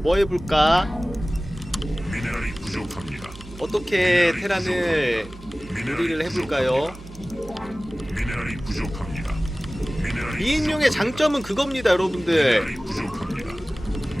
뭐 해볼까? 미네랄이 부족합니다. 어떻게 테란을 요리를 해볼까요? 미네랄이 부족합니다. 미네랄이 2인용의 장점은 그겁니다 여러분들 부족합니다.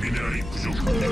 미네랄이 부족합니다.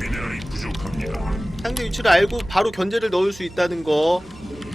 미네랄이 부족합니다. 상대 위치를 알고 바로 견제를 넣을 수 있다는 거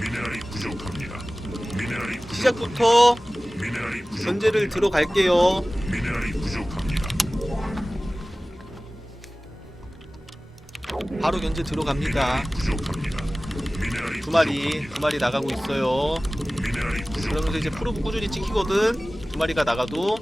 미네랄이 부족합니다. 미네랄이 부족- 시작부터 미네랄이 부족. 견제를 들어갈게요 미네랄이 바로 견제 들어갑니다 두 마리. 두 마리 나가고 있어요. 그러면서 이제 프로브 꾸준히 찍히거든 두 마리가 나가도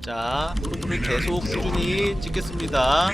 자 프로브를 계속 꾸준히 찍겠습니다.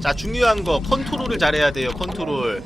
자 중요한 거 컨트롤을 잘해야 돼요 컨트롤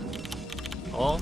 어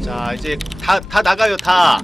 자 이제 다 다 나가요 다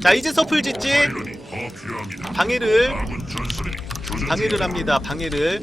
자 이제 서플 짓지. 방해를. 방해를. 합니다 방해를.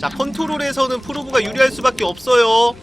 자 컨트롤에서는 프로브가 유리할 수밖에 없어요.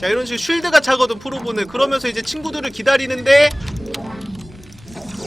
자 이런 식으로 쉴드가 차거든 프로브는. 그러면서 이제 친구들을 기다리는데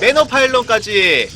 매너 파일런까지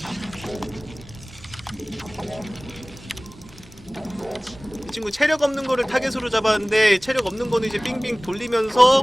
친구 체력 없는 거를 타겟으로 잡았는데 체력 없는 거는 이제 빙빙 돌리면서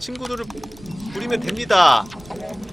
친구들을 부리면 됩니다.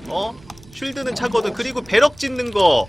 어? 쉴드는 차거든. 그리고 배럭 짓는 거.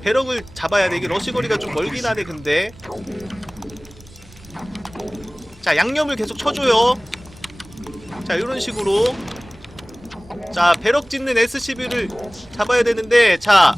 배럭을 잡아야 돼. 이게 러시 거리가 좀 멀긴 하네 근데. 자 양념을 계속 쳐줘요. 자 이런 식으로. 자 배럭 짓는 SCB를 잡아야 되는데 자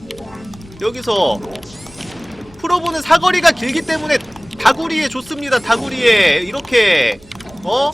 여기서. 프로보는 사거리가 길기 때문에 다구리에 좋습니다. 다구리에. 이렇게 어?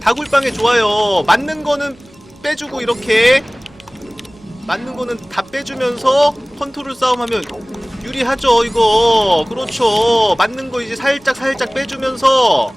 다굴빵에 좋아요. 맞는 거는 빼주고 이렇게. 맞는 거는 다 빼주면서 컨트롤 싸움하면 유리하죠 이거. 그렇죠. 맞는 거 이제 살짝 살짝 빼주면서.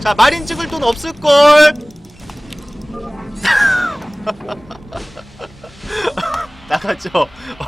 자 마린 찍을 돈 없을걸 나가죠.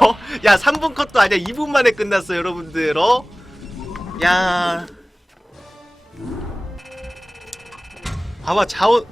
어? 야 3분 컷도 아니야. 2분 만에 끝났어 여러분들. 어? 야. 봐봐 자원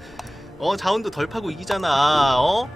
어 자원도 덜 파고 이기잖아. 어?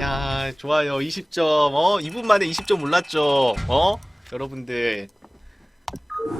야 좋아요. 20점. 어? 2분 만에 20점 올랐죠. 어? 여러분들.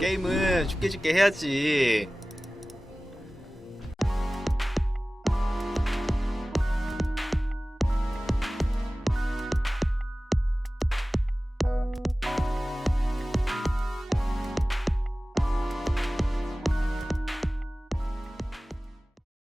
게임은 쉽게 쉽게 해야지